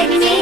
like take me.